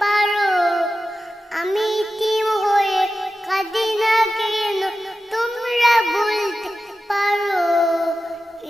পারো। আমি টিম হয়ে কাঁদি না কেন, তোমরা বলতে পারো।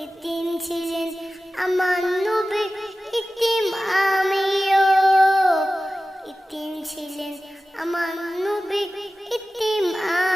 ইতিম ছিলেন আমার নবী ইতিম আমিও। ইতিম ছিলেন আমার নবী ইতিম আমি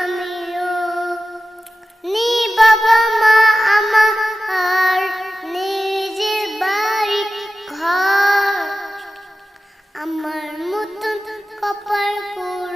আমার মতন কপাল পুর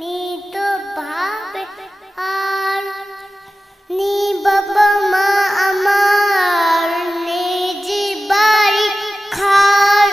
নিত ভাবে আর নি বাবা মা আমার নিজে বাড়ি খার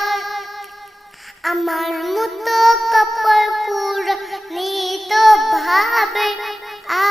আমার মতো কপাল পুর নিত ভাবে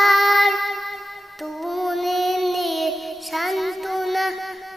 আর তুনে নিয়ে সান্ত্বনা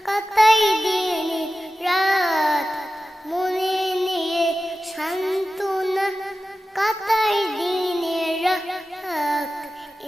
কাটাই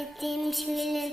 এতিম ছিলেন।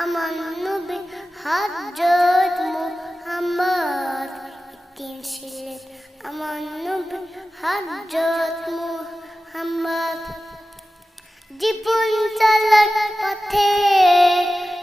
আমার নবী হযরত মুহাম্মদ। এতিম ছিলেন। আমার নবী হযরত মুহাম্মদ। জীবন চলার পথে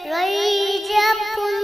রই যে আপন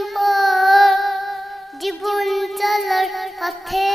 জীবন চলার পথে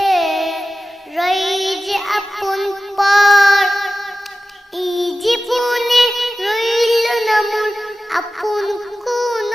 আপন কোন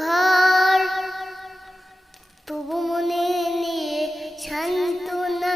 ঘর। তবু মনে নিয়ে সান্ত্বনা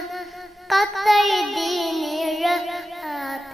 কাটাই দিনের রাত।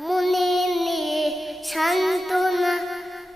মনে নিয়ে সান্ত্বনা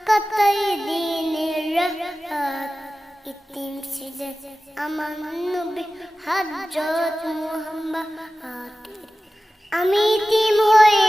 কাটাই দিনের রাত। ইতিম ছিলেন আমার নবী আমি ইতিম হয়ে